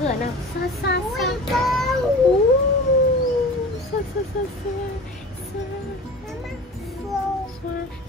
rửa nào xoa xoa Ui xoa bao Ú, xoa xoa xoa xoa xoa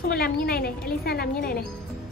xong rồi làm như này này Elisa làm như này này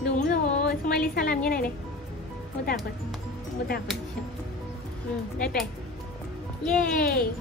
đúng rồi xong Elisa làm như này này mô tả vật mô tả vật ừ đây bè yeah